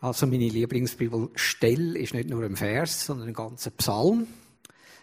Also meine Lieblingsbibelstelle ist nicht nur ein Vers, sondern ein ganzer Psalm.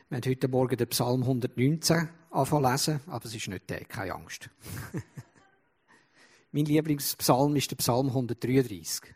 Wir haben heute Morgen den Psalm 119 anfangen lesen, aber es ist nicht der, keine Angst. mein Lieblingspsalm ist der Psalm 133.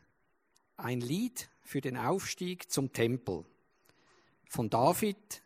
Ein Lied für den Aufstieg zum Tempel. Von David,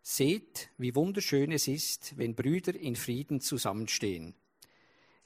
seht, wie wunderschön es ist, wenn Brüder in Frieden zusammenstehen.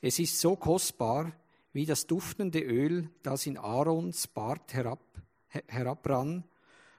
Es ist so kostbar, wie das duftende Öl, das in Aarons Bart herab, herabrann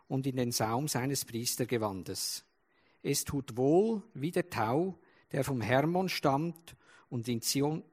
und in den Saum seines Priestergewandes. Es tut wohl wie der Tau, der vom Hermon stammt und in Zion,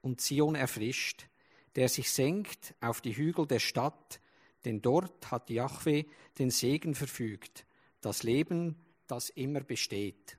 und Zion erfrischt, der sich senkt auf die Hügel der Stadt, denn dort hat Jahwe den Segen verfügt, das Leben, das immer besteht.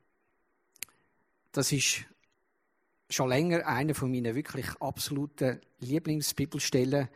Das ist schon länger eine von meinen wirklich absoluten Lieblingsbibelstellen,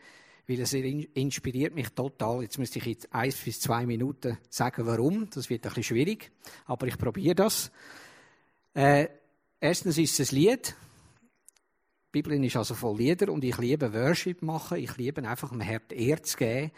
weil es inspiriert mich total. Jetzt müsste ich jetzt eins bis zwei Minuten sagen, warum. Das wird ein bisschen schwierig, aber ich probiere das. Äh, erstens ist es ein Lied. Die Bibel ist also voll Lieder und ich liebe Worship machen. Ich liebe einfach dem Herrn Ehre zu geben.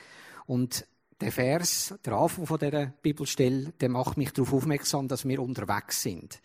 Und der Vers, der Anfang von dieser Bibelstelle, der macht mich darauf aufmerksam, dass wir unterwegs sind.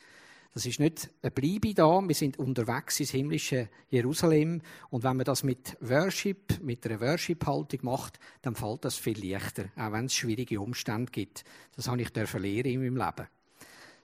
Das ist nicht ein Bleibe da, wir sind unterwegs ins himmlische Jerusalem. Und wenn man das mit Worship, mit einer Worship-Haltung macht, dann fällt das viel leichter, auch wenn es schwierige Umstände gibt. Das habe ich lernen in meinem Leben.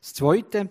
Das Zweite,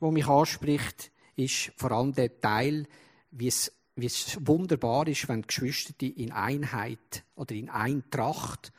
was mich anspricht, ist vor allem der Teil, wie es, wie es wunderbar ist, wenn Geschwister in Einheit oder in Eintracht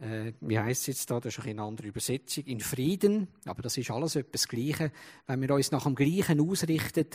äh, wie heißt es jetzt da, das ist eine andere Übersetzung, in Frieden, aber das ist alles etwas Gleiche. Wenn wir uns nach dem Gleichen ausrichten,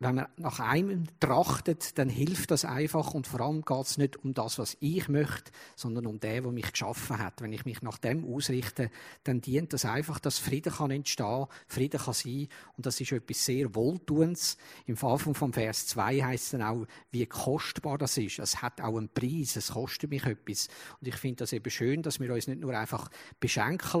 wenn man nach einem trachtet, dann hilft das einfach und vor allem geht es nicht um das, was ich möchte, sondern um den, der mich geschaffen hat. Wenn ich mich nach dem ausrichte, dann dient das einfach, dass Frieden kann entstehen, Frieden kann sein und das ist etwas sehr Wohltuendes. Im Anfang vom Vers 2 heißt es dann auch, wie kostbar das ist. Es hat auch einen Preis, es kostet mich etwas. Und ich finde das eben schön, dass wir uns nicht nur einfach beschenken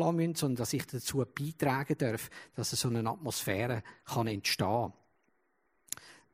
lassen müssen, sondern dass ich dazu beitragen darf, dass so eine Atmosphäre kann entstehen kann.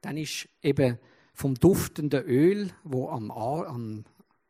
Dann ist eben vom duftenden Öl, wo, am, am,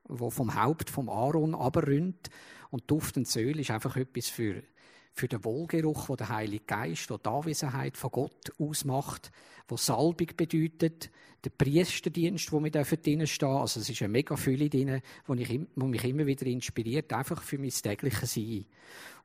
wo vom Haupt vom Aaron abrünnt. Und duftendes Öl ist einfach etwas für, für den Wohlgeruch, wo der Heilige Geist, wo die Anwesenheit von Gott ausmacht, wo Salbung bedeutet, der Priesterdienst, wo wir drinnen stehen Also es ist eine mega Fülle drin, wo, ich, wo mich immer wieder inspiriert, einfach für mein tägliches Sein.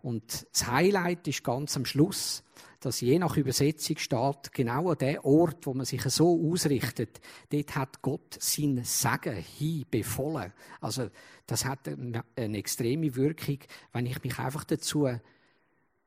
Und das Highlight ist ganz am Schluss, dass je nach Übersetzung steht, genau an dem Ort, wo man sich so ausrichtet, dort hat Gott sein Segen hinbefohlen. Also, das hat eine, extreme Wirkung, wenn ich mich einfach dazu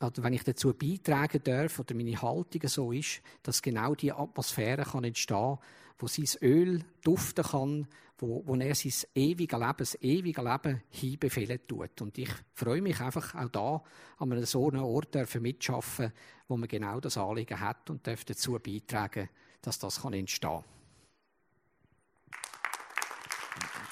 oder wenn ich dazu beitragen darf oder meine Haltung so ist, dass genau die Atmosphäre kann entstehen, wo sein Öl duften kann, wo, wo er sein ewiges Leben, das ewige Leben hinbefehlen tut. Und ich freue mich einfach auch da, an so einem Ort dürfen mitschaffen, wo man genau das Anliegen hat und darf dazu beitragen, dass das kann entstehen kann.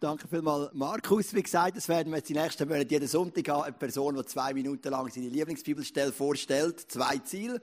Danke vielmals, Markus. Wie gesagt, das werden wir jetzt die nächsten Monate jeden Sonntag haben. Eine Person, die zwei Minuten lang seine Lieblingsbibelstelle vorstellt. Zwei Ziele.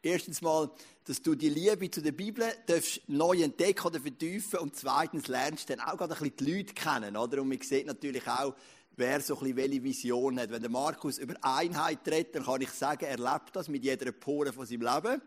Erstens mal, dass du die Liebe zu der Bibel darfst neu entdecken oder vertiefen und zweitens lernst dann auch gerade ein bisschen die Leute kennen, oder? Und man sieht natürlich auch, wer so ein bisschen welche Vision hat. Wenn der Markus über Einheit redet, dann kann ich sagen, er lebt das mit jeder Pore von seinem Leben.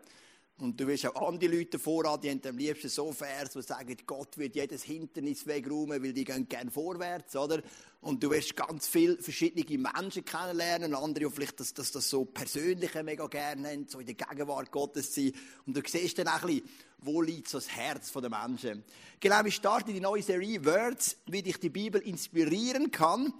Und du wirst auch andere Leute voran, die haben am liebsten so Vers, die sagen, Gott wird jedes Hindernis wegräumen, weil die gehen gerne vorwärts, oder? Und du wirst ganz viele verschiedene Menschen kennenlernen, andere, die vielleicht das, das, das so Persönliche mega gerne haben, so in der Gegenwart Gottes sein. Und du siehst dann auch ein bisschen, wo liegt so das Herz der Menschen. Genau, wir starten die neue Serie Words, wie dich die Bibel inspirieren kann.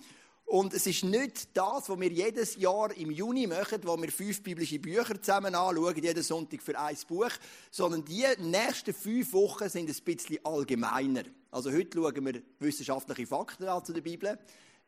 Und es ist nicht das, was wir jedes Jahr im Juni machen, wo wir fünf biblische Bücher zusammen anschauen, jeden Sonntag für ein Buch, sondern die nächsten fünf Wochen sind ein bisschen allgemeiner. Also heute schauen wir wissenschaftliche Fakten an zu der Bibel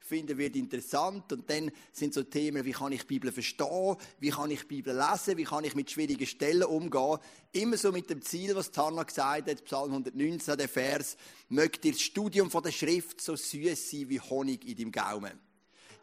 finden wird interessant. Und dann sind so Themen, wie kann ich die Bibel verstehen, wie kann ich die Bibel lesen, wie kann ich mit schwierigen Stellen umgehen. Immer so mit dem Ziel, was Tana gesagt hat, Psalm 119, der Vers, mögt ihr das Studium von der Schrift so süß sein wie Honig in deinem Gaumen.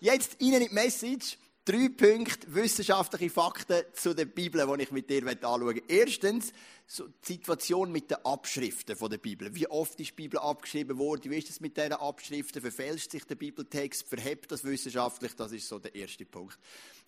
Jetzt Ihnen in die Message. Drei Punkte wissenschaftliche Fakten zu der Bibel, die ich mit dir anschauen möchte. Erstens, so die Situation mit den Abschriften der Bibel. Wie oft ist die Bibel abgeschrieben worden? Wie ist es mit diesen Abschriften? Verfälscht sich der Bibeltext? Verhebt das wissenschaftlich? Das ist so der erste Punkt.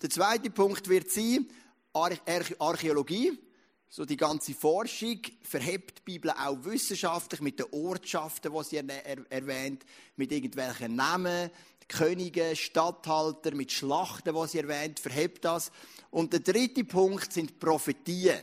Der zweite Punkt wird sein, Archäologie. So die ganze Forschung verhebt die Bibel auch wissenschaftlich mit den Ortschaften, die sie erwähnt, mit irgendwelchen Namen, Könige, Statthalter, mit Schlachten, die sie erwähnt, verhebt das. Und der dritte Punkt sind Prophetien.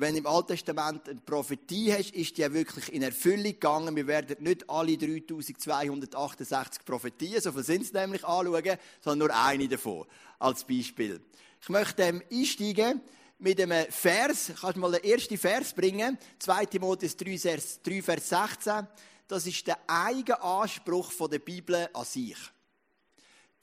Wenn du im Alten Testament eine Prophetie hast, ist die ja wirklich in Erfüllung gegangen. Wir werden nicht alle 3268 Prophetien, so viel sind es nämlich, anschauen, sondern nur eine davon als Beispiel. Ich möchte ähm, einsteigen mit einem Vers. Kannst du mal den ersten Vers bringen? 2 Timotheus 3, 3, Vers 16. Das ist der eigene Anspruch der Bibel an sich.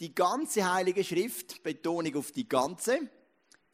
Die ganze Heilige Schrift, Betonung auf die ganze,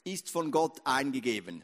ist von Gott eingegeben.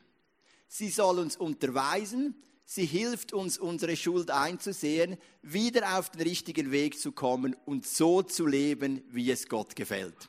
Sie soll uns unterweisen, sie hilft uns, unsere Schuld einzusehen, wieder auf den richtigen Weg zu kommen und so zu leben, wie es Gott gefällt.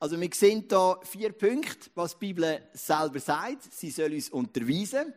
Also wir sehen hier vier Punkte, was die Bibel selber sagt. Sie soll uns unterweisen,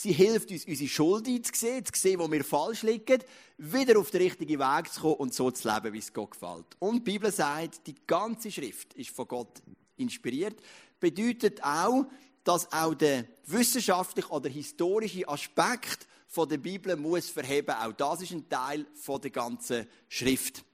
Sie hilft uns, unsere Schuld einzusehen, zu sehen, wo wir falsch liegen, wieder auf den richtigen Weg zu kommen und so zu leben, wie es Gott gefällt. Und die Bibel sagt, die ganze Schrift ist von Gott inspiriert. Bedeutet auch, dass auch der wissenschaftliche oder historische Aspekt von der Bibel muss verheben. Auch das ist ein Teil von der ganzen Schrift.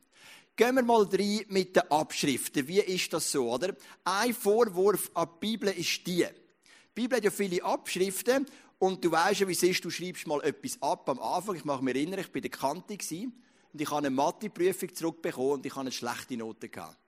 Gehen wir mal rein mit den Abschriften. Wie ist das so, oder? Ein Vorwurf an die Bibel ist die. Die Bibel hat ja viele Abschriften und du weißt ja, wie es ist, du schreibst mal etwas ab am Anfang. Ich mache mich erinnern, ich war der Kante und ich habe eine Mathe-Prüfung zurückbekommen und ich habe eine schlechte Note gehabt.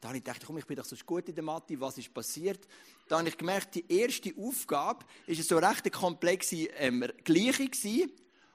Da habe ich gedacht, komm, ich bin doch so gut in der Mathe, was ist passiert? Da habe ich gemerkt, die erste Aufgabe ist so recht eine komplexe ähm, Gleichung.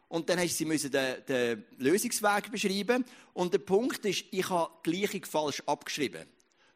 Und dann musste sie den, den Lösungsweg beschreiben. Und der Punkt ist, ich habe die Gleichung falsch abgeschrieben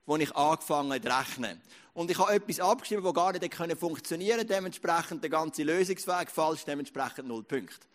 wo ich angefangen habe zu rechnen. Und ich habe etwas abgeschrieben, das gar nicht funktionieren konnte, dementsprechend der ganze Lösungsweg falsch, dementsprechend null Punkte.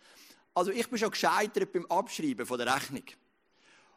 Also ich bin schon gescheitert beim Abschreiben von der Rechnung.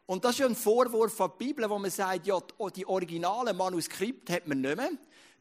Und das ist ja ein Vorwurf von der Bibel, wo man sagt, ja, die originalen Manuskripte hat man nicht mehr.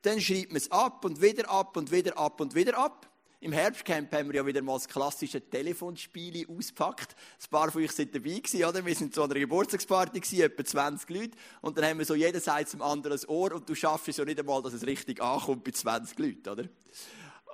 Dann schreibt man es ab und wieder ab und wieder ab und wieder ab. Im Herbstcamp haben wir ja wieder mal das klassische Telefonspiel ausgepackt. Ein paar von euch sind dabei gewesen, oder? Wir sind zu einer Geburtstagsparty gewesen, etwa 20 Leute. Und dann haben wir so jeder sagt zum anderen ein Ohr und du schaffst es ja nicht einmal, dass es richtig ankommt bei 20 Leuten, oder?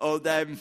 Und, ähm,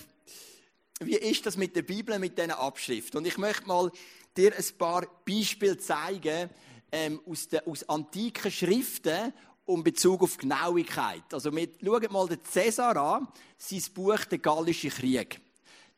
wie ist das mit der Bibel, mit diesen Abschriften? Und ich möchte mal dir ein paar Beispiele zeigen, ähm, aus, den, aus antiken Schriften um Bezug auf Genauigkeit. Also wir schauen mal den Cäsar an, sein Buch «Der Gallische Krieg».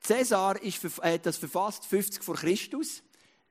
Cäsar ist, hat das verfasst 50 vor Christus.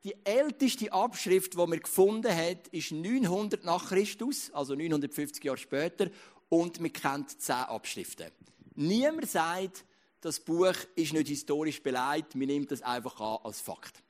Die älteste Abschrift, die man gefunden hat, ist 900 nach Christus, also 950 Jahre später, und man kennt 10 Abschriften. Niemand sagt, das Buch ist nicht historisch beleidigt, man nimmt das einfach an als Fakt.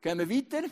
Gehen wir weiter.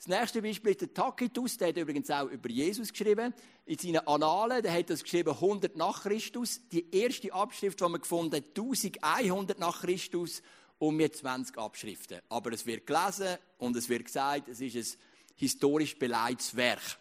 Das nächste Beispiel ist der Tacitus, der hat übrigens auch über Jesus geschrieben. In seinen Annalen, der hat das geschrieben 100 nach Christus. Die erste Abschrift, die man gefunden hat, 1100 nach Christus und mir 20 Abschriften. Aber es wird gelesen und es wird gesagt, es ist ein historisch beleidigtes Werk.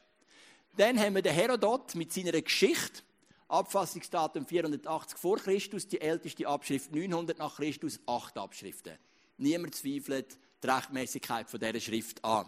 Dann haben wir den Herodot mit seiner Geschichte. Abfassungsdatum 480 vor Christus, die älteste Abschrift 900 nach Christus, acht Abschriften. Niemand zweifelt die Rechtmäßigkeit dieser Schrift an.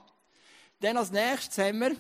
Dann als nächstes haben wir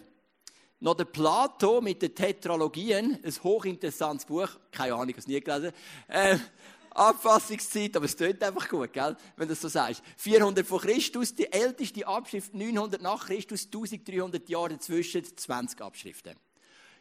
noch den Plato mit den Tetralogien, ein hochinteressantes Buch, keine Ahnung, ich habe es nie gelesen. Äh, Abfassungszeit, aber es tönt einfach gut, gell? wenn du das so sagst. 400 vor Christus, die älteste Abschrift 900 nach Christus, 1300 Jahre dazwischen, 20 Abschriften.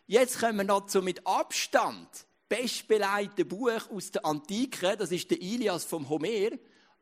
Jetzt kommen wir noch zum mit Abstand bestbeleiteten Buch aus der Antike, das ist der Ilias vom Homer.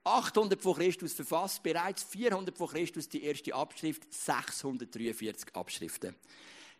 800 vor Christus verfasst, bereits 400 vor Christus die erste Abschrift, 643 Abschriften.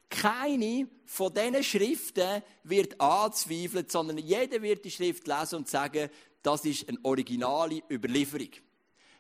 Keine von diesen Schriften wird anzweifelt, sondern jeder wird die Schrift lesen und sagen, das ist eine originale Überlieferung.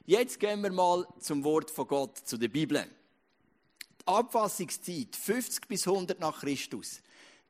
Jetzt gehen wir mal zum Wort von Gott, zu der Bibel. Die Abfassungszeit 50 bis 100 nach Christus.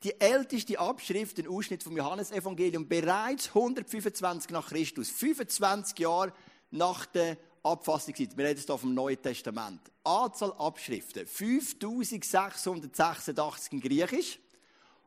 Die älteste Abschrift, ein Ausschnitt vom Johannesevangelium, bereits 125 nach Christus, 25 Jahre nach der Abfassungszeit. Wir reden hier vom Neuen Testament. Anzahl Abschriften 5686 in Griechisch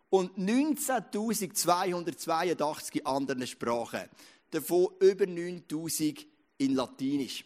und 19.282 in anderen Sprachen. Davon über 9.000 in Latinisch.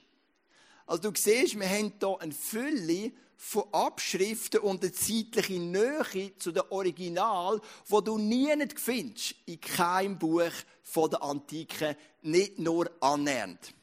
Also du siehst, wir haben hier eine Fülle von Abschriften und eine zeitliche Nähe zu dem Original, wo du nie findest, in keinem Buch von der Antike, nicht nur annähernd.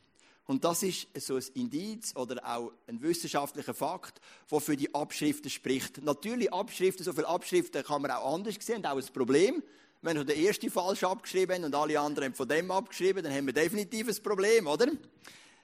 Und das ist so ein Indiz oder auch ein wissenschaftlicher Fakt, der für die Abschriften spricht. Natürlich, Abschriften, so viele Abschriften kann man auch anders sehen, auch ein Problem. Wenn wir den ersten falsch abgeschrieben haben und alle anderen von dem abgeschrieben, dann haben wir definitiv ein Problem, oder?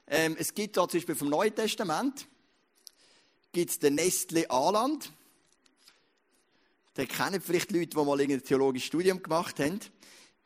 Ähm, es gibt da zum Beispiel vom Neuen Testament, gibt es den Nestle Aland. Den kennen vielleicht Leute, die mal ein theologisches Studium gemacht haben.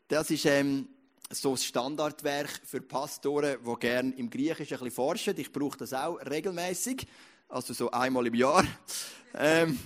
Das ist ähm, so ein Standardwerk für Pastoren, die gerne im Griechischen ein bisschen forschen. Ich brauche das auch regelmäßig, also so einmal im Jahr. Ähm,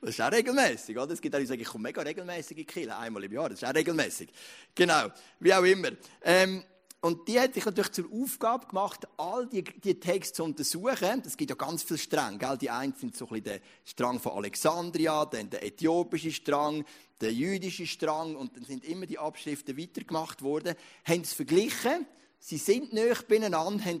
das ist auch regelmäßig, oder? Es gibt auch die sagen, ich komme mega regelmäßig in Kiel, einmal im Jahr. Das ist auch regelmäßig. Genau, wie auch immer. Ähm, und die hat sich natürlich zur Aufgabe gemacht, all die, die Texte zu untersuchen. Es gibt ja ganz viele Stränge. Gell? Die einen sind so ein bisschen der Strang von Alexandria, dann der äthiopische Strang, der jüdische Strang. Und dann sind immer die Abschriften weitergemacht worden. Haben es verglichen. Sie sind näher beieinander, haben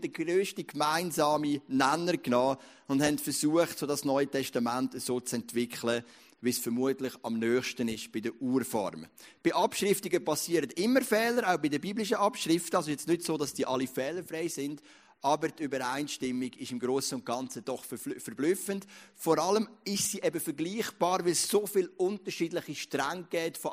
den grössten gemeinsamen Nenner genommen und haben versucht, so das Neue Testament so zu entwickeln, wie es vermutlich am nächsten ist bei der Urform. Bei Abschriftungen passieren immer Fehler, auch bei den biblischen Abschriften. Also jetzt nicht so, dass die alle fehlerfrei sind, aber die Übereinstimmung ist im Großen und Ganzen doch verblüffend. Vor allem ist sie eben vergleichbar, weil es so viele unterschiedliche Stränge gibt von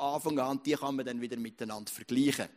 Anfang an, die kann man dann wieder miteinander vergleichen.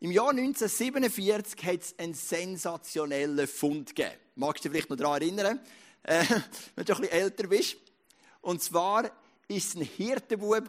Im Jahr 1947 hat es einen sensationellen Fund gegeben. Magst du dich vielleicht noch daran erinnern, äh, wenn du ein bisschen älter bist? Und zwar ist ein Hirtenbub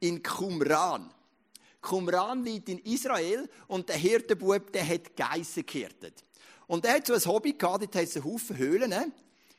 in Qumran. Qumran liegt in Israel und der Hirtenbub, der hat Geissen gehirtet. Und er hat so ein Hobby gehabt, dort hat es einen Haufen Höhlen, ne?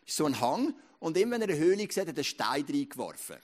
so ein Hang, und immer wenn er eine Höhle gesehen hat, hat er einen Stein reingeworfen.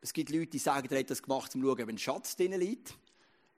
Es gibt Leute, die sagen, er hat das gemacht, um zu schauen, ob ein Schatz drin liegt.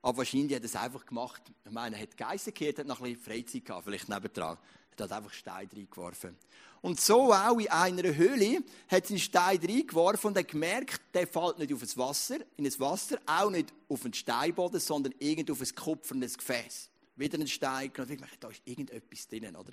Aber wahrscheinlich hat er es einfach gemacht. Ich meine, er hat Geissen gehört, hat noch ein bisschen Freizeit gehabt, vielleicht nebendran. Er hat einfach Stein reingeworfen. Und so auch in einer Höhle hat sie einen Stein reingeworfen und hat gemerkt, der fällt nicht auf das Wasser, in das Wasser, auch nicht auf den Steinboden, sondern irgend auf ein kupfernes Gefäß. Wieder einen Stein genommen, ich dachte, da ist irgendetwas drin, oder?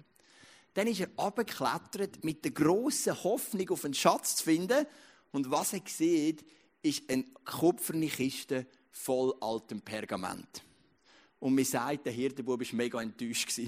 Dann ist er abgeklettert mit der grossen Hoffnung, auf einen Schatz zu finden. Und was er sieht, ist eine kupferne Kiste voll altem Pergament. Und mir sagt, der Hirtenbub war mega enttäuscht.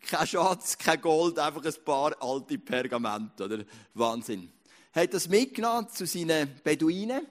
Kein Schatz, kein Gold, einfach ein paar alte Pergamente, oder? Wahnsinn. Er hat das mitgenommen zu seinen Beduinen.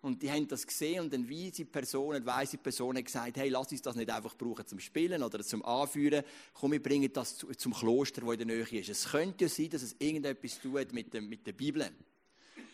Und die haben das gesehen und eine weise Person, eine weise Person hat gesagt, hey, lass uns das nicht einfach brauchen zum Spielen oder zum Anführen. Komm, wir bringen das zum Kloster, wo in der Nähe ist. Es könnte ja sein, dass es irgendetwas tut mit, dem, mit der Bibel.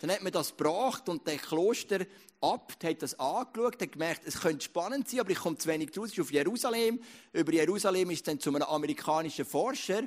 Dann hat man das gebracht und der Klosterabt hat das angeschaut, hat gemerkt, es könnte spannend sein, aber ich komme zu wenig raus, auf Jerusalem. Über Jerusalem ist dann zu einem amerikanischen Forscher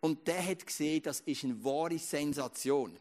und der hat gesehen, das ist eine wahre Sensation.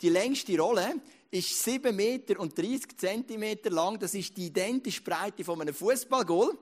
Die längste Rolle ist 7 Meter und 30 Zentimeter lang. Das ist die identische Breite von einem Fußballgoal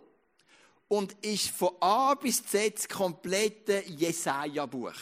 und ist von A bis Z das komplette Jesaja-Buch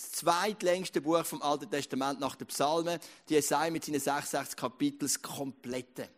das zweitlängste Buch vom Alten Testament nach den Psalmen, die Jesaja mit seinen 66 Kapiteln, komplette.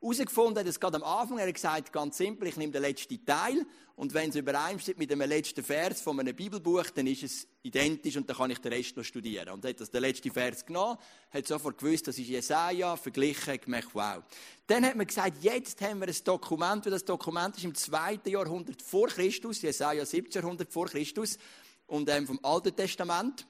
Herausgefunden hat es gerade am Anfang, er hat gesagt, ganz simpel, ich nehme den letzten Teil und wenn es übereinstimmt mit dem letzten Vers von einem Bibelbuch, dann ist es identisch und dann kann ich den Rest noch studieren. Und er hat das den letzten Vers genommen, hat sofort gewusst, das ist Jesaja, verglichen, gemerkt, wow. Dann hat man gesagt, jetzt haben wir ein Dokument, weil das Dokument ist im zweiten Jahrhundert vor Christus, Jesaja 1700 vor Christus, und ähm, vom Alten Testament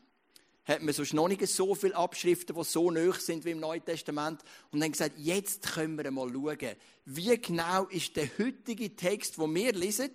hat man sonst noch nicht so viele Abschriften, die so nöch sind wie im Neuen Testament. Und dann gesagt, jetzt können wir mal schauen, wie genau ist der heutige Text, den wir lesen,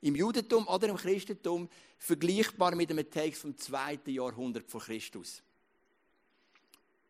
im Judentum oder im Christentum, vergleichbar mit einem Text vom zweiten Jahrhundert vor Christus.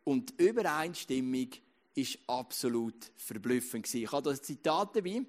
Und die Übereinstimmung ist absolut verblüffend. Ich habe das Zitat dabei.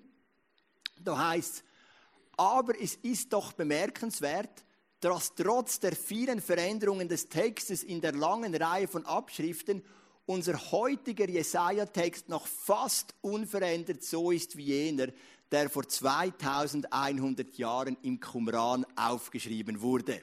Da heißt aber es ist doch bemerkenswert, dass trotz der vielen Veränderungen des Textes in der langen Reihe von Abschriften unser heutiger Jesaja-Text noch fast unverändert so ist wie jener, der vor 2100 Jahren im Qumran aufgeschrieben wurde.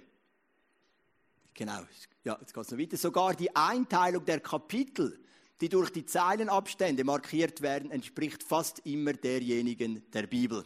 Genau, ja, jetzt geht es noch weiter. Sogar die Einteilung der Kapitel die durch die Zeilenabstände markiert werden, entspricht fast immer derjenigen der Bibel.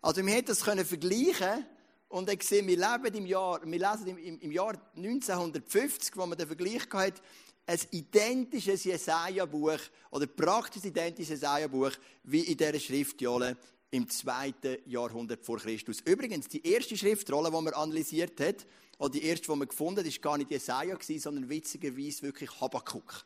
Also wir hätten das können vergleichen und dann sehen, wir leben im Jahr, wir lesen im, im, im Jahr 1950, wo man den Vergleich hatte, ein identisches Jesaja-Buch oder praktisch identisches Jesaja-Buch wie in dieser Schriftjolle im zweiten Jahrhundert vor Christus. Übrigens, die erste Schriftrolle, die man analysiert hat, oder die erste, die man gefunden hat, war gar nicht Jesaja, sondern witzigerweise wirklich Habakkuk.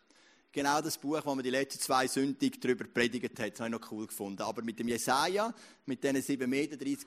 Genau das Buch, wo man die letzten zwei Sündig darüber predigt hat. Das habe ich noch cool gefunden. Aber mit dem Jesaja, mit diesen 7 Meter 30,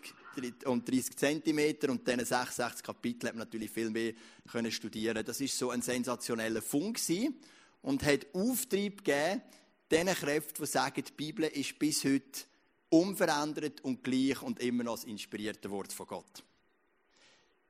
und 30 Zentimeter und diesen 66 Kapiteln hat man natürlich viel mehr können studieren. Das ist so ein sensationeller gewesen und hat Auftrieb gegeben, diesen Kräften, die sagen, die Bibel ist bis heute unverändert und gleich und immer noch das inspirierte Wort von Gott.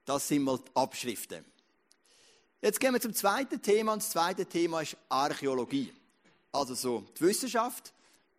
Das sind mal die Abschriften. Jetzt gehen wir zum zweiten Thema. Und das zweite Thema ist Archäologie. Also so die Wissenschaft,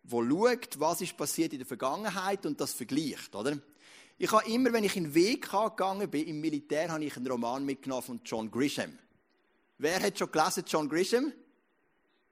wo schaut, was ist passiert in der Vergangenheit und das vergleicht, oder? Ich habe immer, wenn ich in den Weg gegangen bin, im Militär, habe ich einen Roman mitgenommen von John Grisham. Wer hat schon gelesen, John Grisham?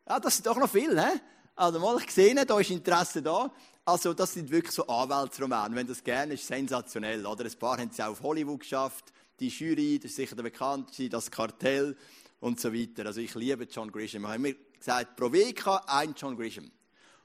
Ja, das sind doch noch viele, hä? Also mal gesehen, da ist Interesse da. Also das sind wirklich so Anwaltsromane. Wenn das gerne ist, sensationell, oder? Ein paar haben es auch auf Hollywood geschafft die Jury, das ist sicher der bekannteste, das Kartell und so weiter. Also ich liebe John Grisham. Ich habe mir gesagt, pro Veka ein John Grisham.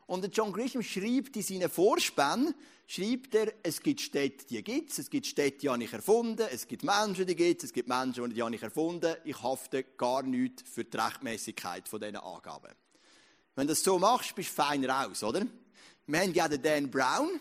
Und der John Grisham schreibt in seinen Vorspann, schreibt er, es gibt Städte, die gibt es, es gibt Städte, die habe ich erfunden, es gibt Menschen, die gibt es, es gibt Menschen, die habe ich erfunden. Ich hafte gar nicht für die Rechtmäßigkeit von diesen Angaben. Wenn du das so machst, bist du fein raus, oder? Wir haben ja den Dan Brown,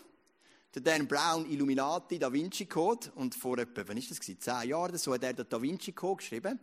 der Dan Brown Illuminati Da Vinci Code und vor etwa, wann ist das gewesen? Zehn Jahren so hat er den Da Vinci Code geschrieben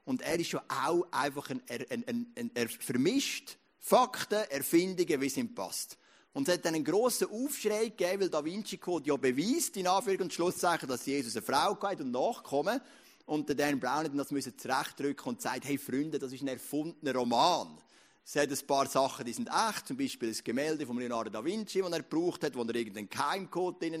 und er ist ja auch einfach ein, ein, ein, ein er vermischt Fakten, Erfindungen, wie es ihm passt. Und es hat dann einen grossen Aufschrei gegeben, weil Da Vinci Code ja beweist, in Anführungs- und Schlusszeichen, dass Jesus eine Frau hat und Nachkommen. Und der Dan Brown hat das zurechtdrücken und sagt, hey Freunde, das ist ein erfundener Roman. Es hat ein paar Sachen, die sind echt, zum Beispiel das Gemälde von Leonardo da Vinci, das er gebraucht hat, wo er irgendeinen Keimcode drinnen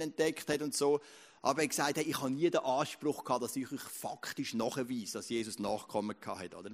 entdeckt hat und so. Aber er hat gesagt, hey, ich habe nie den Anspruch gehabt, dass ich euch faktisch nachweise, dass Jesus Nachkommen hat, oder?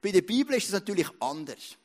Bei der Bibel ist es natürlich anders.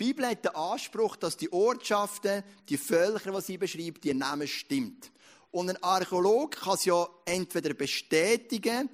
Die Bibel hat den Anspruch, dass die Ortschaften, die Völker, die sie beschreibt, die Namen stimmt. Und ein Archäolog kann es ja entweder bestätigen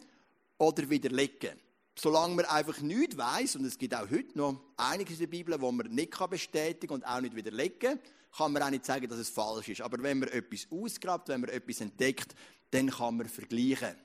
oder widerlegen solange man einfach nichts weiß und es gibt auch heute noch einiges in der Bibel, wo man nicht bestätigen und auch nicht widerlegen kann man auch nicht sagen, dass es falsch ist. Aber wenn man etwas ausgrabt, wenn man etwas entdeckt, dann kann man vergleichen.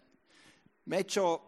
Man schon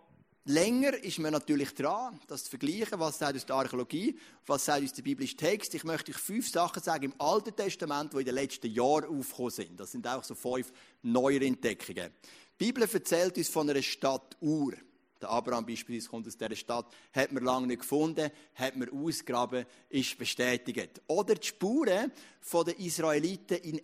länger ist man natürlich dran, das zu vergleichen, was sagt aus der Archäologie, was sagt aus der biblischen Text. Ich möchte euch fünf Sachen sagen im Alten Testament, die in den letzten Jahren aufgekommen sind. Das sind auch so fünf neuere Entdeckungen. Die Bibel erzählt uns von einer Stadt Ur. Der Abraham beispielsweise kommt aus dieser Stadt, hat man lange nicht gefunden, hat man ausgraben, ist bestätigt. Oder die Spuren der Israeliten in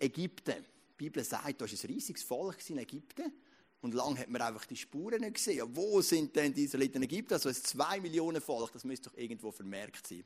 Ägypten. Die Bibel sagt, da war ein riesiges Volk in Ägypten. Und lange hat man einfach die Spuren nicht gesehen. Wo sind denn die Israeliten in Ägypten? Also ein zwei Millionen Volk, das müsste doch irgendwo vermerkt sein.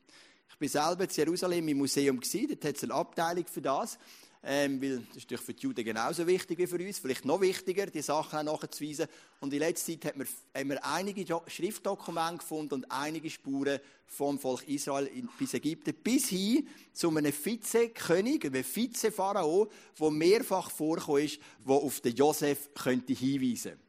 Ich bin selber in Jerusalem im Museum gewesen, dort hat es eine Abteilung für das ähm, weil das ist für die Juden genauso wichtig wie für uns, vielleicht noch wichtiger, die Sachen auch nachzuweisen. Und in letzter Zeit hat man, haben wir einige Schriftdokumente gefunden und einige Spuren vom Volk Israel in, bis Ägypten, bis hin zu einem Vizekönig, einem Vizepharao, der mehrfach vorgekommen ist, der auf den Josef könnte hinweisen könnte.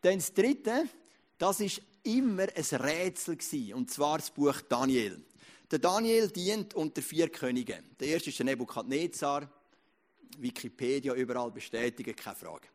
Dann das Dritte, das ist immer ein Rätsel gewesen, und zwar das Buch Daniel. Der Daniel dient unter vier Königen. Der erste ist der Nebukadnezar, Wikipedia überall bestätigen, keine Frage.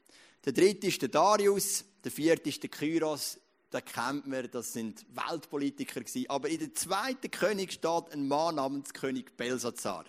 Der dritte ist der Darius, der vierte ist der Kyros, den kennt man, das sind Weltpolitiker gewesen. Aber in der zweiten König steht ein Mann namens König Belsazar.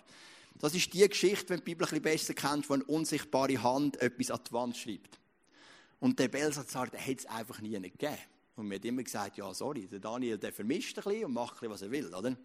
Das ist die Geschichte, wenn du die Bibel ein besser kennst, wo eine unsichtbare Hand etwas an die Wand schreibt. Und der Belsazar, der hat es einfach nie gegeben. Und mir hat immer gesagt, ja, sorry, der Daniel, der vermischt ein bisschen und macht ein bisschen, was er will, oder?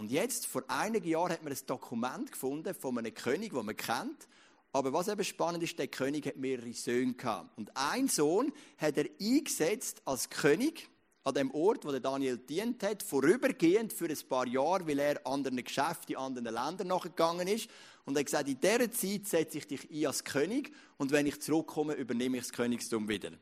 Und jetzt, vor einigen Jahren, hat man ein Dokument gefunden von einem König, den man kennt. Aber was eben spannend ist, der König hat mehrere Söhne gehabt. Und ein Sohn hat er eingesetzt als König an dem Ort, wo der Daniel dient hat, vorübergehend für ein paar Jahre, weil er anderen Geschäften in anderen Ländern nachgegangen ist. Und er hat gesagt, in dieser Zeit setze ich dich ein als König und wenn ich zurückkomme, übernehme ich das Königstum wieder.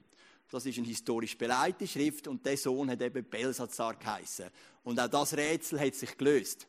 Das ist eine historisch beleitete Schrift und der Sohn hat eben Belsazar geheißen. Und auch das Rätsel hat sich gelöst.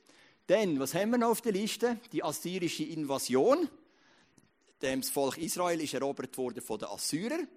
Denn, was haben wir noch auf der Liste? Die assyrische Invasion. Das Volk Israel ist erobert worden von den Assyrern.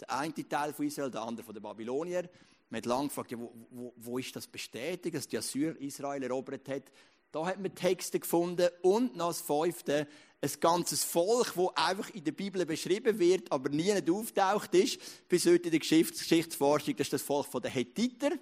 Der eine Teil von Israel, der andere von den Babyloniern. Man hat lange gefragt, wo, wo, wo, ist das bestätigt, dass die Assyrer Israel erobert hat? Da hat man Texte gefunden und noch das fünfte, ein ganzes Volk, das einfach in der Bibel beschrieben wird, aber nie auftaucht ist, bis heute in der Geschichts Geschichtsforschung, das ist das Volk der Hethiter,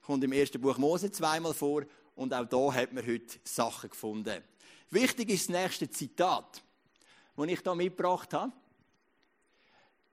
kommt im ersten Buch Mose zweimal vor und auch da hat man heute Sachen gefunden. Wichtig ist das nächste Zitat, das ich hier mitgebracht habe.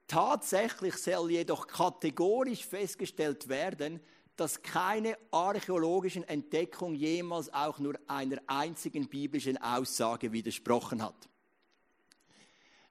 Tatsächlich soll jedoch kategorisch festgestellt werden, dass keine archäologischen Entdeckung jemals auch nur einer einzigen biblischen Aussage widersprochen hat.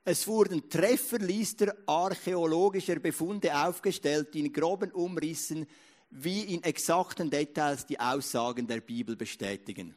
Es wurden Trefferlister archäologischer Befunde aufgestellt, die in groben Umrissen wie in exakten Details die Aussagen der Bibel bestätigen.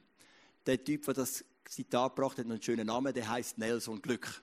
Der Typ, der das Zitat brachte, hat einen schönen Namen, der heißt Nelson Glück.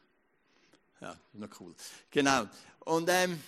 Ja, noch cool. Genau. Und ähm,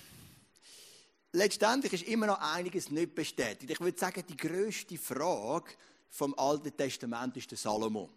letztendlich ist immer noch einiges nicht bestätigt. Ich würde sagen, die größte Frage vom Alten Testament ist der Salomo.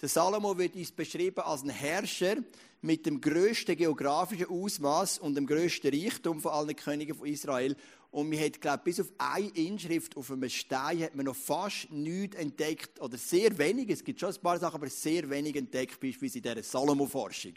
Der Salomo wird uns beschrieben als ein Herrscher mit dem größten geografischen Ausmaß und dem größten Reichtum von allen Königen von Israel. Und man hat, glaube bis auf eine Inschrift auf einem Stein hat man noch fast nichts entdeckt oder sehr wenig. Es gibt schon ein paar Sachen, aber sehr wenig entdeckt, beispielsweise in dieser Salomo-Forschung.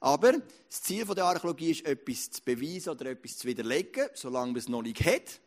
Aber das Ziel der Archäologie ist, etwas zu beweisen oder etwas zu widerlegen. Solange man es noch nicht hat,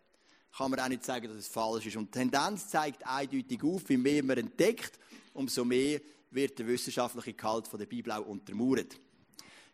kann man auch nicht sagen, dass es falsch ist. Und die Tendenz zeigt eindeutig auf, wie mehr man entdeckt, umso mehr wird der wissenschaftliche Gehalt der Bibel auch untermauert.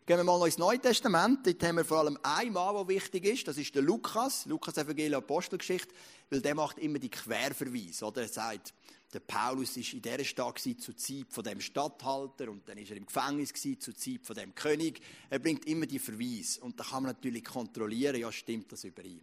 Gehen wir mal ins Neue Testament. Dort haben wir vor allem einen Mann, der wichtig ist. Das ist der Lukas. Lukas Evangelium Apostelgeschichte. Weil der macht immer die Querverweise. Oder? Er sagt, der Paulus war in dieser Stadt zur Zeit von dem Statthalter und dann ist er im Gefängnis zur Zeit von dem König. Er bringt immer die Verweise und da kann man natürlich kontrollieren, ja stimmt das überein.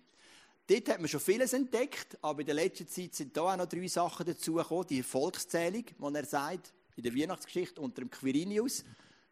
Dort hat man schon vieles entdeckt, aber in der letzten Zeit sind da auch noch drei Sachen dazugekommen. Die Volkszählung, die er sagt, in der Weihnachtsgeschichte unter dem Quirinius.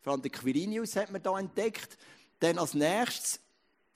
Vor allem den Quirinius hat man da entdeckt. Dann als nächstes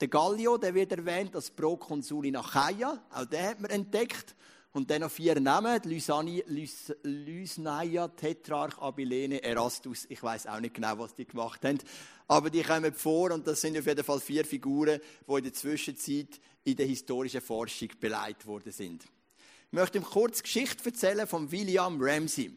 der Gallio, der wird erwähnt als Prokonsul in Achaia. Auch den hat man entdeckt. Und dann noch vier Namen: Lysani, Lys, Lysnaia, Tetrarch, Abilene, Erastus. Ich weiß auch nicht genau, was die gemacht haben. Aber die kommen vor und das sind auf jeden Fall vier Figuren, die in der Zwischenzeit in der historischen Forschung beleidigt worden sind. Ich möchte ihm kurz Geschichte erzählen von William Ramsey.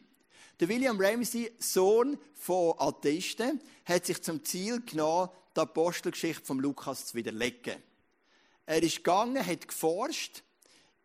Der William Ramsey, Sohn von Atheisten, hat sich zum Ziel genommen, die Apostelgeschichte von Lukas zu widerlegen. Er ist gegangen, hat geforscht,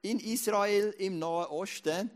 in Israel im Nahen Osten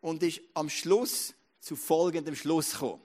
und ist am Schluss zu folgendem Schluss gekommen.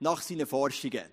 Nach seinen Forschungen.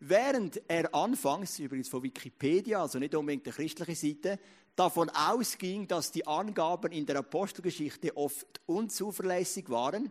Während er anfangs, übrigens von Wikipedia, also nicht unbedingt der christliche Seite, davon ausging, dass die Angaben in der Apostelgeschichte oft unzuverlässig waren,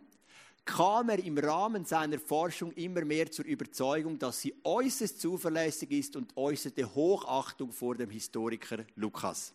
kam er im Rahmen seiner Forschung immer mehr zur Überzeugung, dass sie äußerst zuverlässig ist und äußerte Hochachtung vor dem Historiker Lukas.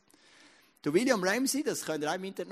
Der William Ramsey, das könnt ihr auch im Internet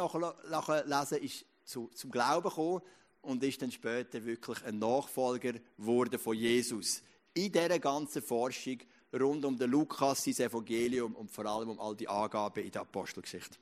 nachlesen, ist zu, zum Glauben gekommen und ist dann später wirklich ein Nachfolger geworden von Jesus. In dieser ganzen Forschung rund um den Lukas, sein Evangelium und vor allem um all die Angaben in der Apostelgeschichte.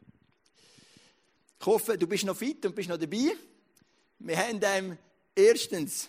Ich hoffe, du bist noch fit und bist noch dabei. Wir haben ähm, erstens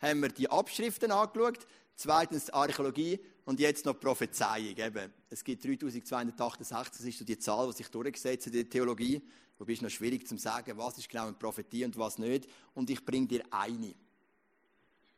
haben wir die Abschriften angeschaut, zweitens Archäologie und jetzt noch Prophezeiung. Eben, es gibt 3268, das ist so die Zahl, die sich durchgesetzt hat in der Theologie. Wobei es noch schwierig zu sagen, was ist genau eine Prophetie und was nicht. Und ich bringe dir eine.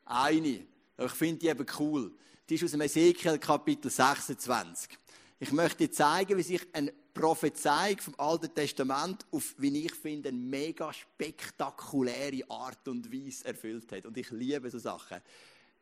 Eine. Ich finde die eben cool. Die ist aus dem Ezekiel Kapitel 26. Ich möchte dir zeigen, wie sich eine Prophezeiung vom Alten Testament auf, wie ich finde, eine mega spektakuläre Art und Weise erfüllt hat. Und ich liebe so Sachen.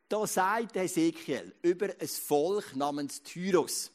Da sagt Ezekiel über ein Volk namens Tyros.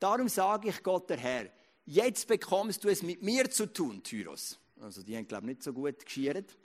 Darum sage ich Gott der Herr, jetzt bekommst du es mit mir zu tun, Tyros. Also die haben, glaube ich, nicht so gut geschiert.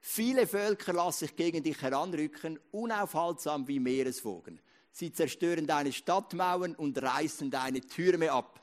Viele Völker lassen sich gegen dich heranrücken, unaufhaltsam wie Meereswogen. Sie zerstören deine Stadtmauern und reißen deine Türme ab.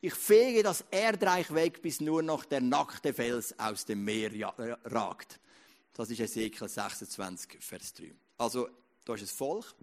Ich fege das Erdreich weg, bis nur noch der nackte Fels aus dem Meer ragt. Das ist Ezekiel 26, Vers 3. Also da ist ein Volk,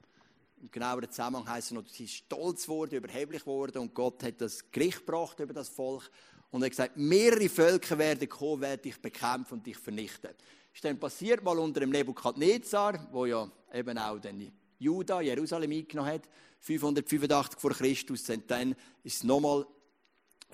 Im genaueren Zusammenhang heißt es noch, sie ist stolz geworden, überheblich geworden und Gott hat das Gericht gebracht über das Volk und er hat gesagt, mehrere Völker werden kommen, werden dich bekämpfen und dich vernichten. Das ist dann passiert mal unter dem Nebukadnezar, wo ja eben auch dann Juda, Jerusalem eingenommen hat, 585 vor Christus, und dann ist es nochmal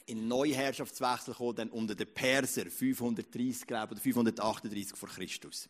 in neue Herrschaftswechsel gekommen, dann unter den Perser, 530, glaube ich, oder 538 vor Christus.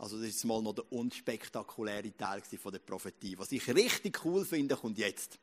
Also das ist mal noch der unspektakuläre Teil von der Prophetie. Was ich richtig cool finde, kommt jetzt.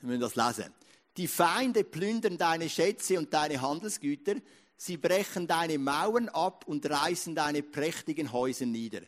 Wir müssen das lesen. Die Feinde plündern deine Schätze und deine Handelsgüter. Sie brechen deine Mauern ab und reißen deine prächtigen Häuser nieder.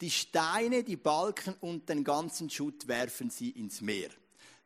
Die Steine, die Balken und den ganzen Schutt werfen sie ins Meer.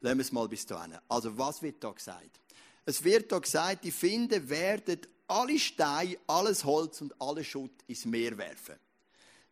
Lassen wir es mal bis dahin. Also was wird da gesagt? Es wird da gesagt, die Finde werden alle Steine, alles Holz und alles Schutt ins Meer werfen.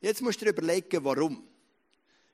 Jetzt musst du dir überlegen, warum.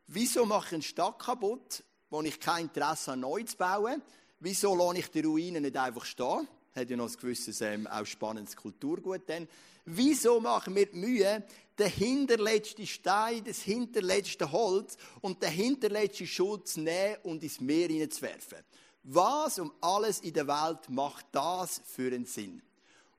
Wieso mache ich eine Stadt kaputt, wo ich kein Interesse habe, neu zu bauen? Wieso lasse ich die Ruinen nicht einfach stehen? Hat ja noch ein gewisses, ähm, auch spannendes Kulturgut dann. Wieso machen wir die Mühe, den hinterletzten Stein, das hinterletzte Holz und den hinterletzten Schutz zu nehmen und ins Meer hineinzuwerfen? Was um alles in der Welt macht das für einen Sinn?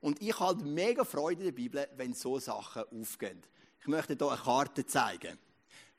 Und ich habe mega Freude in der Bibel, wenn so Sachen aufgehen. Ich möchte hier eine Karte zeigen.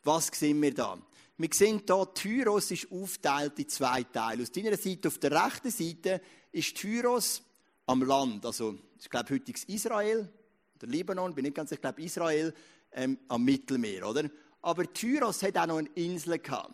Was sehen wir da? Wir sehen hier, Tyros ist aufgeteilt in zwei Teile. Aus deiner Seite, auf der rechten Seite, ist Tyros am Land. Also, ich glaube, heutiges Israel, oder Libanon, bin nicht ganz sicher, ich glaube, Israel ähm, am Mittelmeer, oder? Aber Tyros hat auch noch eine Insel gehabt.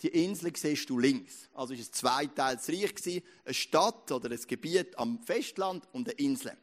Die Insel siehst du links. Also ist es zweiteils Reich gewesen, eine Stadt oder ein Gebiet am Festland und eine Insel.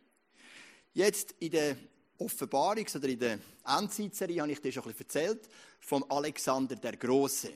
Jetzt in der Offenbarungs- oder in der Endzeitserie habe ich dir schon ein bisschen erzählt, vom Alexander der Große.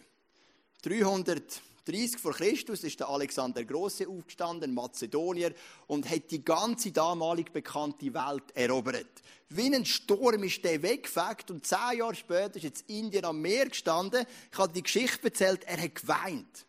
330 vor Christus ist der Alexander der Große aufgestanden, Mazedonier, und hat die ganze damalig bekannte Welt erobert. Wie ein Sturm ist der weggefegt und zehn Jahre später ist jetzt Indien am Meer gestanden. Ich habe die Geschichte erzählt, er hat geweint.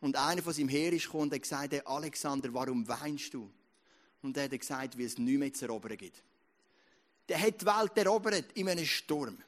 Und einer von seinem Heer ist gekommen und hat gesagt, Alexander, warum weinst du? Und er hat gesagt, weil es nichts mehr zu erobern gibt. Der hat die Welt erobert in einem Sturm.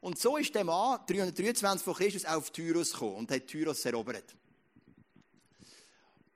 Und so ist der Mann 323 vor Christus auf Tyros gekommen und hat Tyros erobert.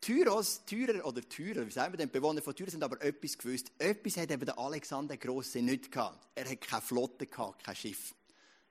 Tyros, Tyrer oder Tyrer, wie sagen wir denn, Bewohner von Tyros, haben aber etwas gewusst. Etwas hat eben der Alexander Große nicht gehabt. Er hat keine Flotte gehabt, kein Schiff.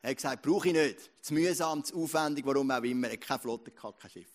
Er hat gesagt, brauche ich nicht. Zu mühsam, zu aufwendig, warum auch immer. Er hat keine Flotte gehabt, kein Schiff.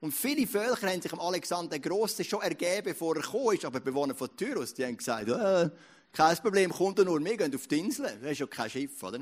Und viele Völker haben sich am Alexander Große schon ergeben, bevor er gekommen ist. Aber Bewohner von Tyros, die haben gesagt, äh, kein Problem, kommt nur, wir gehen auf die Insel. Das ist ja kein Schiff, oder?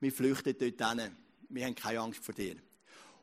Wir flüchten dort hin. Wir haben keine Angst vor dir.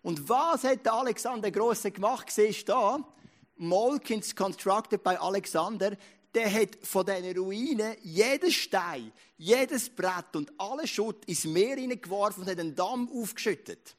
Und was hat der Alexander Große gemacht? Siehst du da? Molkins Constructed by Alexander. Der hat von diesen Ruinen jedes Stein, jedes Brett und alles Schutt ins Meer hineingeworfen und hat einen Damm aufgeschüttet.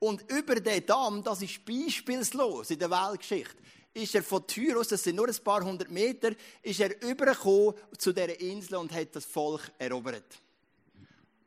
Und über den Damm, das ist beispielslos in der Weltgeschichte, ist er von Tyros, das sind nur ein paar hundert Meter, ist er übergekommen zu dieser Insel und hat das Volk erobert.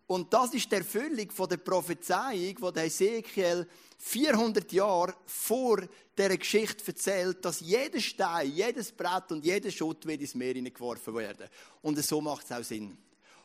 Und das ist die Erfüllung von der Prophezeiung, die der Ezekiel 400 Jahre vor dieser Geschichte erzählt, dass jeder Stein, jedes Brett und jeder Schutt wird ins Meer geworfen werden. Und so macht es auch Sinn.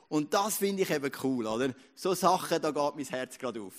Und das finde ich eben cool, oder? So Sachen, da geht mein Herz gerade auf.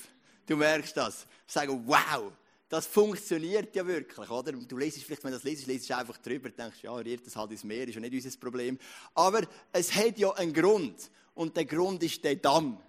Du merkst das. Ich sage, wow, das funktioniert ja wirklich, oder? Du lesest vielleicht, wenn du das lesest, lesest du einfach drüber, denkst, ja, rührt das halt ins Meer, ist ja nicht unser Problem. Aber es hat ja einen Grund und der Grund ist der Damm.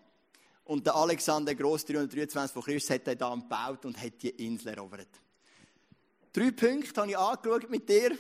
Und der Alexander Groß 323 von Christus hat den Damm gebaut und hat die Insel erobert. Drei Punkte habe ich angeschaut mit dir.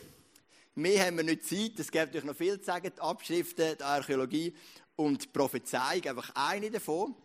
Mehr haben wir nicht Zeit, es gibt euch noch viel zu sagen, die Abschriften, die Archäologie und die Prophezeiung, einfach eine davon.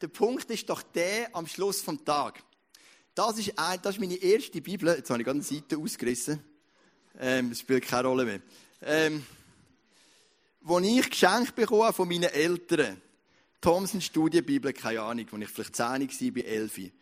Der Punkt ist doch der am Schluss vom Tag. Das ist, ein, das ist meine erste Bibel. Jetzt habe ich gerade eine Seite ausgerissen. Ähm, das spielt keine Rolle mehr. Ähm, wo ich geschenkt bekommen von meinen Eltern. Thomson Studienbibel, keine Ahnung, wo ich vielleicht 10 war, bei 11.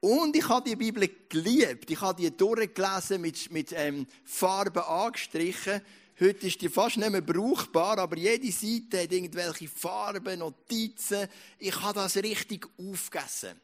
Und ich habe die Bibel geliebt. Ich habe die durchgelesen, mit, mit ähm, Farben angestrichen. Heute ist die fast nicht mehr brauchbar, aber jede Seite hat irgendwelche Farben, Notizen. Ich habe das richtig aufgegessen.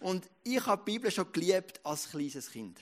Und ich habe die Bibel schon geliebt als kleines Kind.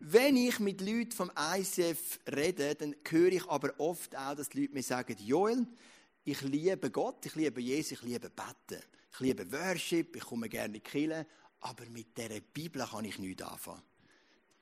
Wenn ich mit Leuten vom ICF rede, dann höre ich aber oft auch, dass die Leute mir sagen, Joel, ich liebe Gott, ich liebe Jesus, ich liebe Betten. Ich liebe Worship, ich komme gerne in die aber mit dieser Bibel kann ich nichts anfangen.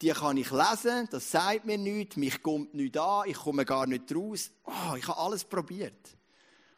Die kann ich lesen, das sagt mir nichts, mich kommt nichts an, ich komme gar nicht raus. Oh, ich habe alles probiert.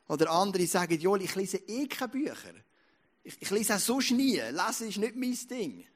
Oder andere sagen, Joel, ich lese eh keine Bücher. Ich, ich lese auch sonst nie. Lesen ist nicht mein Ding.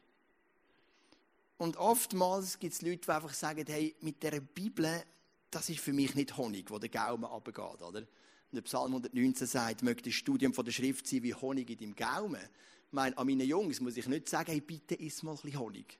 Und oftmals gibt es Leute, die einfach sagen, hey, mit dieser Bibel, das ist für mich nicht Honig, wo der Gaumen abgeht, oder? Und der Psalm 119 sagt, möchte das Studium von der Schrift sein wie Honig in deinem Gaumen. Ich meine, an meinen Jungs muss ich nicht sagen, hey, bitte iss mal ein bisschen Honig.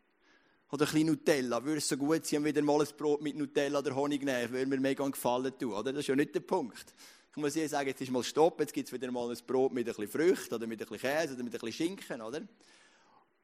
Oder ein bisschen Nutella. Würde es so gut sein, wieder mal ein Brot mit Nutella oder Honig nehmen, würde mir mega gefallen tun, oder? Das ist ja nicht der Punkt. Ich muss ihr sagen, jetzt ist mal Stopp, jetzt gibt es wieder mal ein Brot mit ein bisschen Früchten oder mit ein bisschen Käse oder mit ein bisschen Schinken, oder?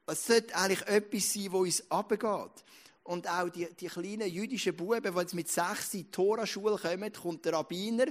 Es sollte eigentlich etwas sein, das uns abgeht. Und auch die, die kleinen jüdischen Buben, die jetzt mit sechs in die Toraschule kommen, kommt der Rabbiner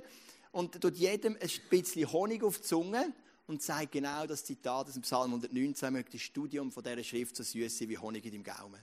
und tut jedem ein bisschen Honig auf die Zunge und sagt genau das Zitat aus dem Psalm 119, möchte das Studium von dieser Schrift so süß sein wie Honig in deinem Gaumen.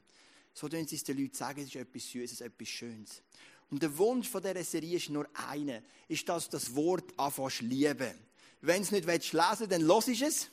So tun sie es den Leuten sagen, es ist etwas Süßes, etwas Schönes. Und der Wunsch von dieser Serie ist nur einer, ist, dass das Wort anfängst lieben. Wenn es nicht lesen willst, dann los es.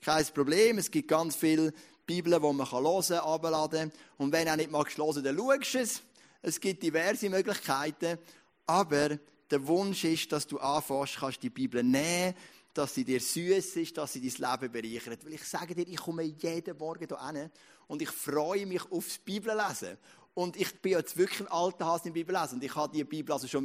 Kein Problem, es gibt ganz viele Bibeln, die man hören kann, abladen Und wenn du auch nicht magst hören, dann schaust du es. Es gibt diverse Möglichkeiten. Aber der Wunsch ist, dass du anfängst, kannst die Bibel nehmen, dass sie dir süß ist, dass sie dein Leben bereichert. Weil ich sage dir, ich komme jeden Morgen hier hin und ich freue mich aufs Bibellesen. Und ich bin jetzt wirklich ein alter Hase im Bibellesen und ich habe die Bibel also schon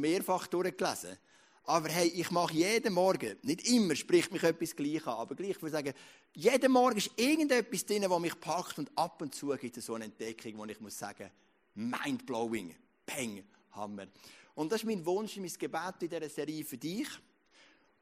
mehrfach durchgelesen. Aber hey, ich mache jeden Morgen, nicht immer spricht mich etwas gleich an, aber gleich würde ich sagen, jeden Morgen ist irgendetwas drin, was mich packt und ab und zu gibt es so eine Entdeckung, wo ich muss sagen, mindblowing, bang, Hammer. Und das ist mein Wunsch, mein Gebet in dieser Serie für dich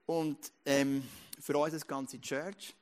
und ähm, für uns als ganze Church,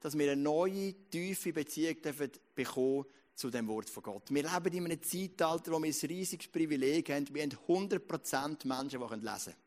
dass wir eine neue, tiefe Beziehung dürfen bekommen zu dem Wort von Gott. Wir leben in einem Zeitalter, wo wir ein riesiges Privileg haben. Wir haben 100% Menschen, die lesen können.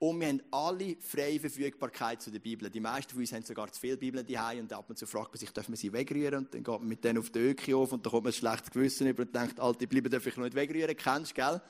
Und wir haben alle freie Verfügbarkeit zu der Bibel. Die meisten von uns haben sogar zu viele Bibeln daheim und ab und zu fragt man sich, dürfen wir sie wegrühren? Und dann geht man mit denen auf die Öki auf und dann kommt man ein schlechtes Gewissen über und denkt, alte Bibel darf ich noch nicht wegrühren, kennst du, gell?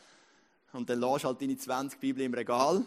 Und dann lässt halt deine 20 Bibeln im Regal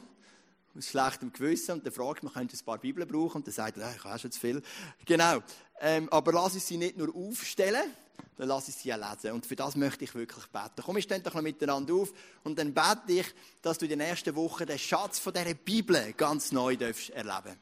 aus schlechtem Gewissen und dann fragt man, könnte ein paar Bibeln brauchen? Und dann sagt er, ich habe schon zu viel. Genau. Ähm, aber lass ich sie nicht nur aufstellen, dann lasse ich sie ja lesen. Und für das möchte ich wirklich beten. Komm, wir stehen doch noch miteinander auf und dann bete ich, dass du in den nächsten Wochen den Schatz von dieser Bibel ganz neu darfst erleben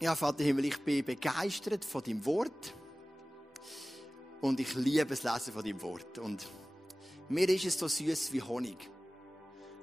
Ja, Vater Himmel, ich bin begeistert von deinem Wort und ich liebe das Lesen von deinem Wort. Und mir ist es so süß wie Honig.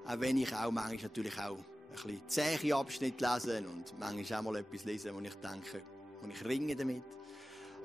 Auch wenn ich auch manchmal natürlich auch ein bisschen zähe Abschnitte lese und manchmal auch mal etwas lese, wo ich denke, und ich ringe damit.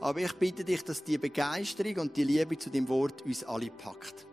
Aber ich bitte dich, dass die Begeisterung und die Liebe zu dem Wort uns alle packt.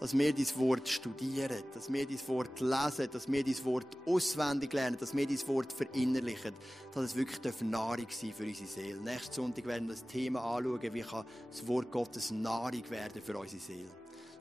Dass wir dieses Wort studieren, dass wir dieses Wort lesen, dass wir dieses Wort auswendig lernen, dass wir dieses Wort verinnerlichen, dass es wirklich Nahrung sein für unsere Seele. Nächsten Sonntag werden wir das Thema anschauen, wie kann das Wort Gottes Nahrung werden für unsere Seele.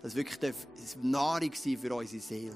Dass es wirklich Nahrung sein für unsere Seele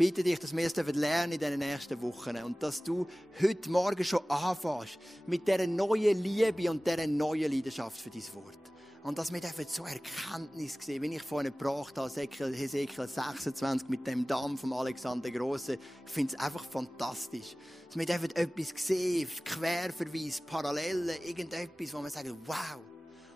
bitte dich, dass wir es lernen in den nächsten Wochen und dass du heute Morgen schon anfängst mit dieser neuen Liebe und dieser neuen Leidenschaft für dein Wort. Und dass wir dürfen so Erkenntnis sehen, wie ich vorhin gebracht habe, Hesekiel 26 mit dem Damm von Alexander Große. Ich finde es einfach fantastisch. Dass wir dürfen etwas sehen, Querverweis, Parallelen, irgendetwas, wo wir sagen, wow.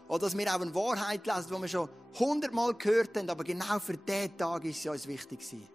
Oder dass wir auch eine Wahrheit lesen, die wir schon hundertmal gehört haben, aber genau für diesen Tag ist sie uns wichtig gewesen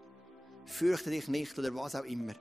fürchte dich nicht oder was auch immer.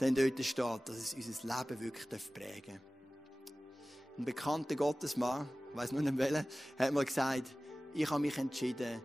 Denn dort steht, dass es unser Leben wirklich prägen darf. Ein bekannter Gottesmann, ich weiß nur nicht welcher, hat mal gesagt, ich habe mich entschieden,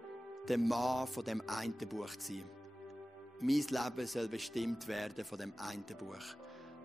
der Mann von dem einen Buch zu sein. Mein Leben soll bestimmt werden von dem einen Buch.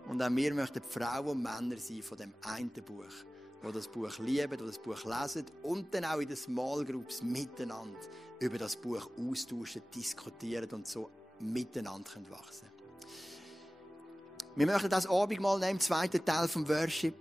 Und auch wir möchten Frauen und Männer sein von dem einen Buch, wo das Buch lieben, wo das Buch lesen und dann auch in den Small Groups miteinander über das Buch austauschen, diskutieren und so miteinander wachsen können. Wir möchten das Abendmahl nehmen, im zweiten Teil vom Worship.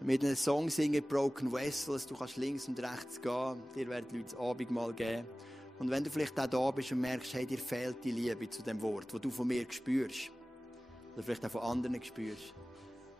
Mit einem Song singen, Broken Vessels. Du kannst links und rechts gehen. Dir werden die Leute das Abendmahl geben. Und wenn du vielleicht auch da bist und merkst, hey, dir fehlt die Liebe zu dem Wort, das du von mir spürst, oder vielleicht auch von anderen spürst,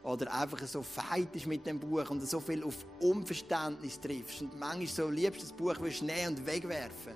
oder einfach so feit ist mit dem Buch und so viel auf Unverständnis triffst und manchmal so liebst das Buch willst nehmen und wegwerfen,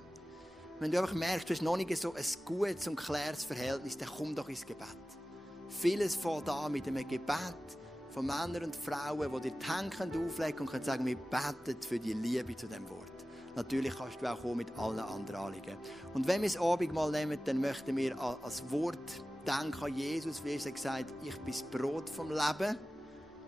wenn du einfach merkst, du hast noch nicht so ein gutes und klares Verhältnis, dann komm doch ins Gebet. Vieles fängt an mit einem Gebet von Männern und Frauen, die dir die Hände auflegen und können sagen, wir beten für die Liebe zu dem Wort. Natürlich kannst du auch kommen mit allen anderen Anliegen. Und wenn wir das Abendmahl nehmen, dann möchten wir als Wort denken an Jesus, wie er gesagt ich bin das Brot vom Leben.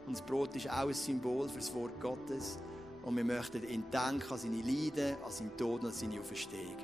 Und das Brot ist auch ein Symbol für das Wort Gottes. Und wir möchten ihn denken an seine Leiden, an seinen Tod und an seine Auferstehung.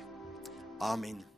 Amen.